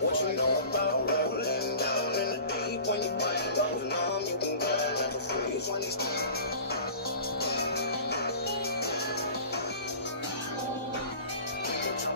What you know about rolling down in the deep when you bite rolling numb? you can go like a freeze when these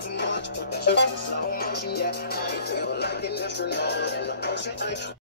Too much, put that shit in slow motion, yeah. I feel like an astronaut in the ocean.